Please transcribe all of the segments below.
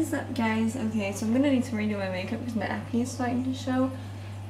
is up guys? Okay, so I'm gonna need to redo my makeup because my acne is starting to show.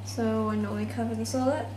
So I normally cover this all up.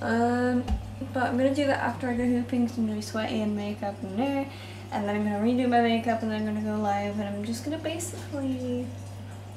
Um, but I'm gonna do that after I go hooping because I'm gonna be sweaty and makeup and hair. And then I'm gonna redo my makeup and then I'm gonna go live and I'm just gonna basically,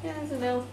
yeah, I don't know.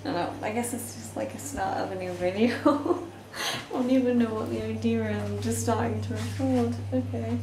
I don't know, I guess it's just like a start of a new video. I don't even know what the idea is, I'm just starting to record. Okay.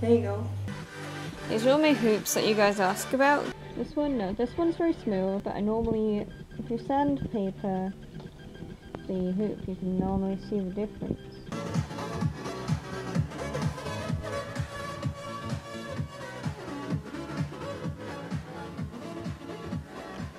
There you go. These are all my hoops that you guys ask about. This one, no, this one's very smooth, but I normally, if you sandpaper the hoop, you can normally see the difference.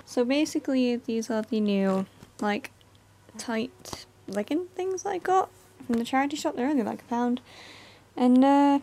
So basically, these are the new, like, tight legging things I got from the charity shop. They're only like a pound. And, uh,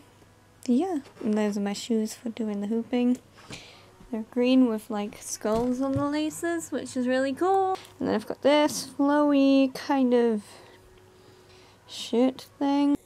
yeah, and those are my shoes for doing the hooping. They're green with like skulls on the laces, which is really cool. And then I've got this flowy kind of shirt thing.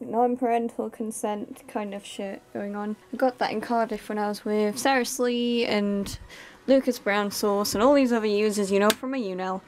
Non-parental consent kind of shirt going on. I got that in Cardiff when I was with Sarah Slee and Lucas Brown Sauce and all these other users you know from my YouNow.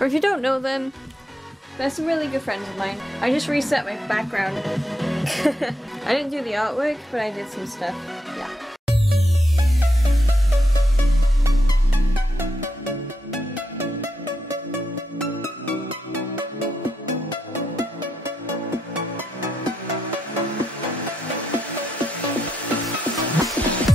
Or if you don't know them, they're some really good friends of mine. I just reset my background. I didn't do the artwork, but I did some stuff. Yeah.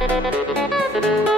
Well,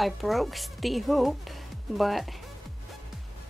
I broke the hoop, but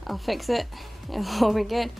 I'll fix it. It'll be good.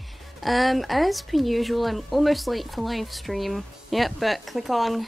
Um, as per usual, I'm almost late for live stream. Yep, but click on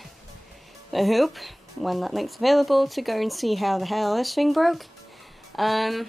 the hoop when that link's available to go and see how the hell this thing broke. Um,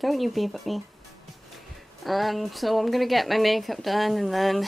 don't you beep at me. Um, so I'm gonna get my makeup done and then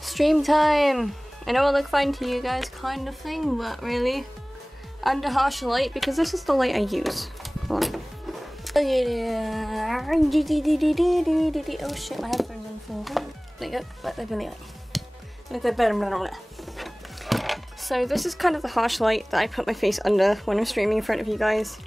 stream time. I know I look fine to you guys kind of thing, but really under harsh light because this is the light I use. Oh shit, my headphones on full. There you go. Let them anyway. Let them better. So this is kind of the harsh light that I put my face under when I'm streaming in front of you guys.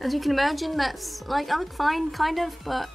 As you can imagine, that's like I look fine, kind of, but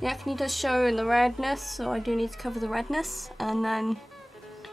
the acne does show in the redness, so I do need to cover the redness, and then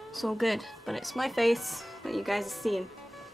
it's all good. But it's my face that you guys are seeing.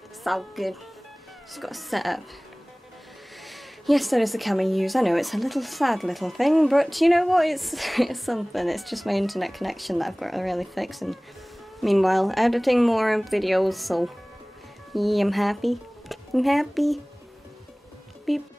It's all good. Just got to set up. Yes, there is the camera use. I know it's a little sad little thing, but you know what? It's it's something. It's just my internet connection that I've got to really fix. And meanwhile, editing more videos. So yeah, I'm happy. I'm happy. Beep.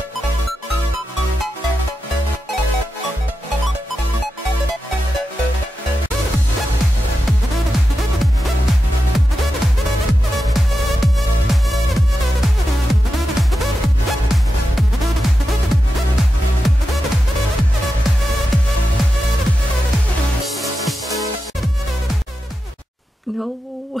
No.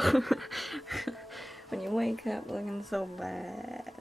when you wake up looking so bad.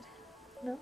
No.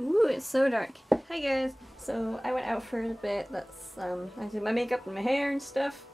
Ooh, it's so dark. Hi guys. So I went out for a bit. That's um I did my makeup and my hair and stuff.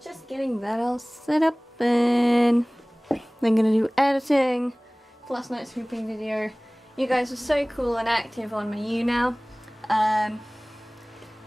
Just getting that all set up and then gonna do editing last night's hooping video. You guys are so cool and active on my YouNow. Um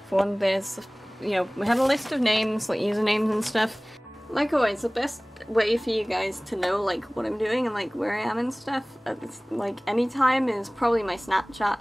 for one there's you know, we had a list of names, like usernames and stuff. Like always, the best way for you guys to know like what I'm doing and like where I am and stuff at this, like anytime is probably my Snapchat.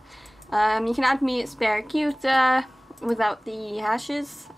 Um, you can add me at Sparacuta without the hashes.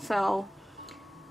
So,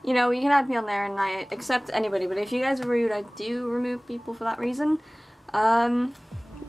you know, you can add me on there and I accept anybody, but if you guys are rude, I do remove people for that reason. Um,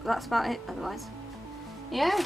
that's about it otherwise. Yeah.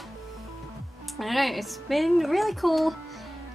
I don't know, it's been really cool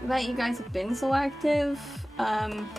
that you guys have been so active. Um,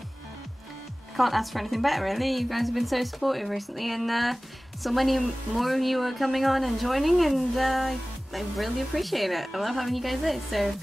can't ask for anything better really. You guys have been so supportive recently and uh, so many more of you are coming on and joining and uh, I really appreciate it. I love having you guys there so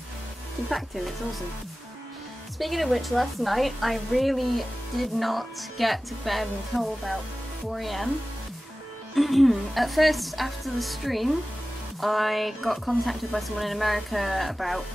keep active, it's awesome. Speaking of which, last night I really did not get to bed until about 4am. At first, after the stream, I got contacted by someone in America about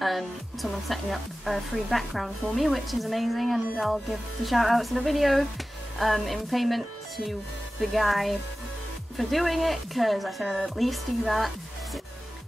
um, someone setting up a free background for me, which is amazing, and I'll give the shout outs in the video um, in payment to the guy for doing it, because I said I'd at least do that.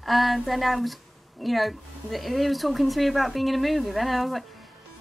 And then I was, you know, he was talking to me about being in a movie, then I was like,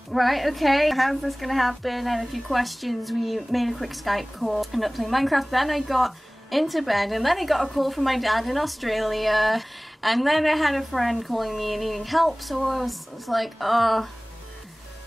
right, okay, how's this gonna happen? I had a few questions, we made a quick Skype call, ended up playing Minecraft, then I got into bed, and then I got a call from my dad in Australia, and then I had a friend calling me and needing help, so I was, was like, oh,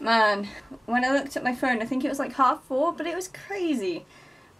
man. When I looked at my phone, I think it was like half four, but it was crazy.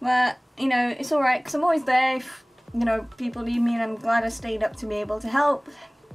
But, you know, it's alright, because I'm always there if, you know, people need me, and I'm glad I stayed up to be able to help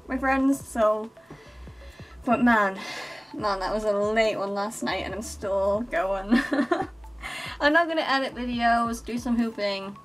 my friends, so... But man, man, that was a late one last night, and I'm still going. I'm not to edit videos, do some hooping,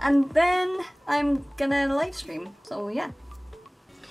and then I'm gonna live stream, so yeah.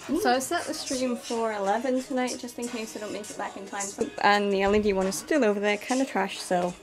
So I set the stream for 11 tonight, just in case I don't make it back in time. And the LED one is still over there, kind of trash, so...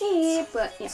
Yeah, but yeah.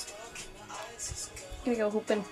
Here we go, hooping.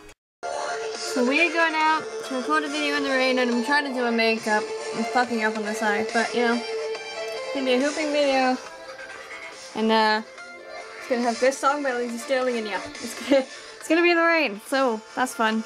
So we're going out to record a video in the rain, and I'm trying to do a makeup. I'm fucking up on the side, but you know. It's gonna be a hooping video. And uh, it's gonna have this song by Lindsey Stirling, and yeah, it's gonna, it's gonna be in the rain, so that's fun.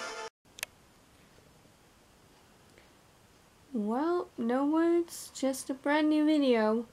Well, no words, just a brand new video.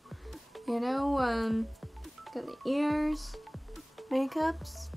You know, um, got the ears, makeups,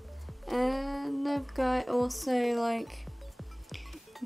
and I've got also like,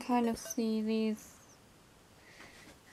kind of see these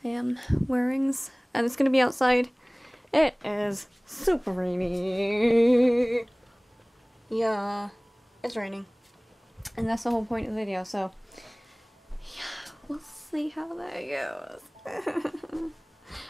um, wearings, and it's gonna be outside. It is super rainy. Yeah, it's raining. And that's the whole point of the video, so yeah, we'll see how that goes.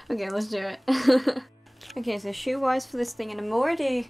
okay, let's do it. okay, so shoe wise for this thing, and I'm already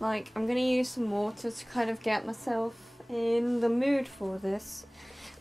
like, I'm gonna use some water to kind of get myself in the mood for this.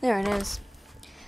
There it is.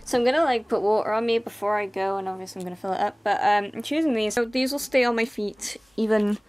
So I'm gonna like put water on me before I go, and obviously I'm gonna fill it up. But um, I'm choosing these, so these will stay on my feet even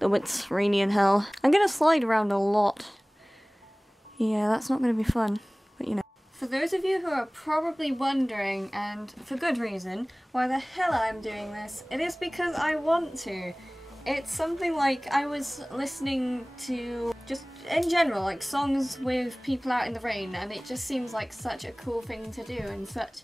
though it's rainy in hell. I'm gonna slide around a lot. Yeah, that's not gonna be fun. For those of you who are probably wondering, and for good reason, why the hell I'm doing this, it is because I want to. It's something like I was listening to just in general like songs with people out in the rain and it just seems like such a cool thing to do and such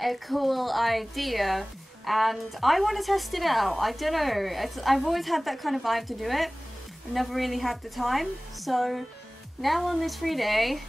a cool idea and I want to test it out. I don't know. It's, I've always had that kind of vibe to do it. I've never really had the time. So now on this free day,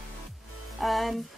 um,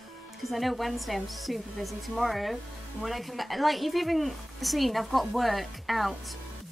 because I know Wednesday I'm super busy tomorrow. And when I come back, like you've even seen, I've got work out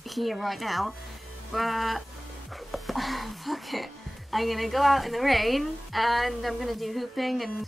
here right now. But, fuck it. I'm gonna go out in the rain and I'm gonna do hooping and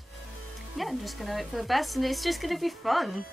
yeah, I'm just gonna hope for the best and it's just gonna be fun.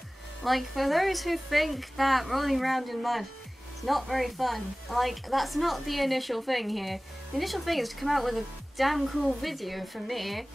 Like, for those who think that rolling around in mud is not very fun, like, that's not the initial thing here. The initial thing is to come out with a damn cool video for me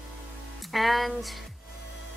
and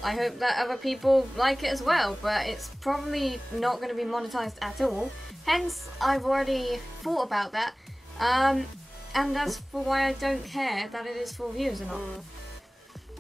I hope that other people like it as well, but it's probably not going to be monetized at all. Hence, I've already thought about that. Um, and as for why I don't care that it is for views or not.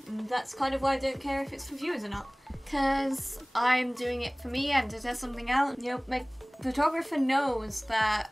Mm. That's kind of why I don't care if it's for views or not. Because I'm doing it for me and to test something out. You know, my photographer knows that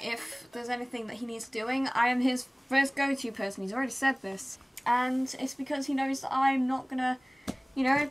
if there's anything that he needs doing, I am his first go-to person. He's already said this. And it's because he knows that I'm not gonna you know,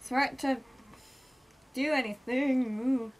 threat to do anything. Ooh.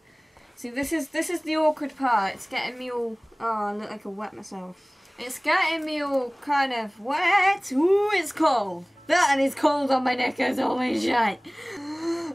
See, this is this is the awkward part. It's getting me all. Oh, I look like I wet myself. It's getting me all kind of wet. Ooh, it's cold. That is cold on my neck as always shut.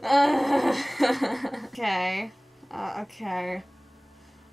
Uh, okay. Uh, okay.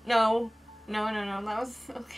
No. No, no, no. That was okay.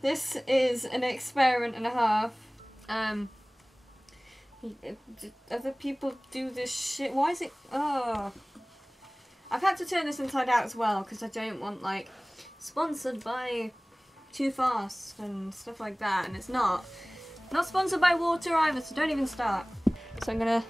This is an experiment and a half. Um. Other people do this shit. Why is it? Oh. I've had to turn this inside out as well because I don't want like sponsored by Too Fast and stuff like that, and it's not. Not sponsored by water either, so don't even start. So I'm gonna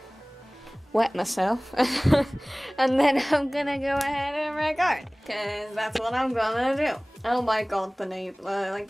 wet myself and then I'm gonna go ahead and record because that's what I'm gonna do. Oh my god, the uh, like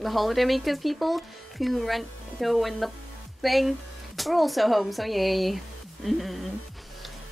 the holiday makers people who rent go in the thing we're also home, so yay. Mm -hmm.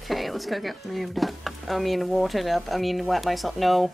Okay, let's go get moved up. I mean, watered up. I mean, wet myself. No.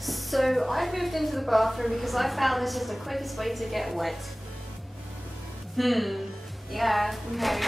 So, I moved into the bathroom because I found this is the quickest way to get wet. Hmm. Yeah, okay.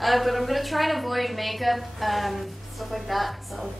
Uh, but I'm gonna try and avoid makeup, um, stuff like that, so,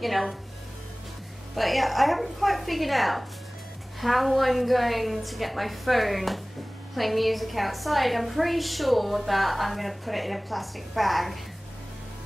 you know. But yeah, I haven't quite figured out how I'm going to get my phone playing music outside, I'm pretty sure that I'm going to put it in a plastic bag.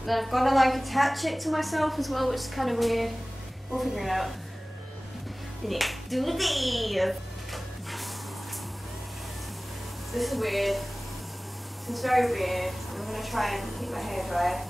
Then I've got to like attach it to myself as well, which is kind of weird. We'll figure it out. Let's do this! This is weird. This is very weird. I'm going to try and keep my hair dry.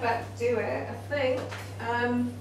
About do it, I think. Um,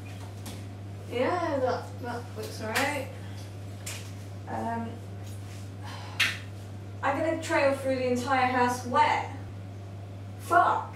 yeah, that, that looks alright. Um, I'm gonna trail through the entire house wet. Fuck!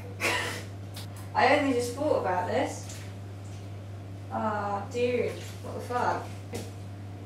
I only just thought about this. Ah, oh, dude, what the fuck?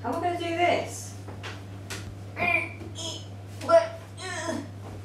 How am I gonna do this?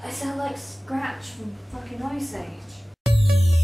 I sound like Scrat from fucking Ice Age.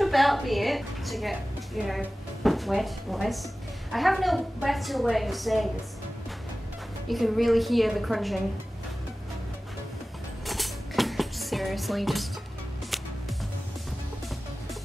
About be it to get, you know, wet wise. I have no better way of saying this. You can really hear the crunching. seriously, just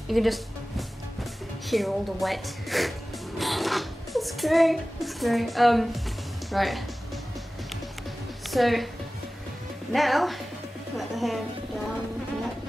you can just hear all the wet. That's great. That's great. Um, right. So now let the hair down. Yep,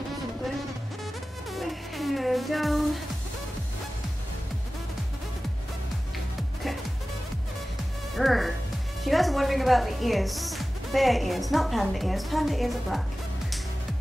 wondering about the ears, bear ears, not panda ears. Panda ears are black.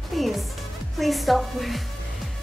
Please, please stop with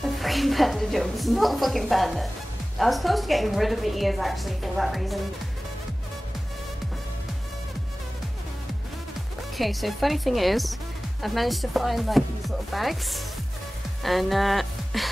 the fucking panda joke. It's not fucking panda. I was close to getting rid of the ears actually for that reason. Okay, so funny thing is, I've managed to find like these little bags, and uh,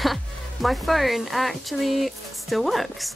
my phone actually still works.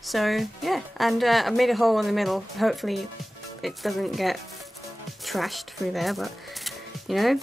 So yeah, and uh, I made a hole in the middle. Hopefully, it doesn't get trashed through there, but you know.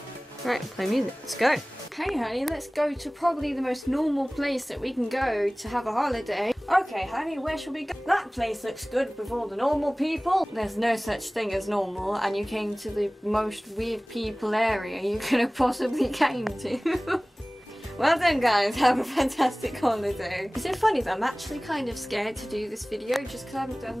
Right, play music. Let's go. Hey honey, let's go to probably the most normal place that we can go to have a holiday. Okay honey, where should we go? That place looks good with all the normal people. There's no such thing as normal and you came to the most weird people area you could have possibly came to. well done guys, have a fantastic holiday. Is it funny that I'm actually kind of scared to do this video just because I haven't done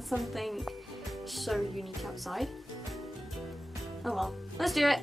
something so unique outside? Oh well, let's do it.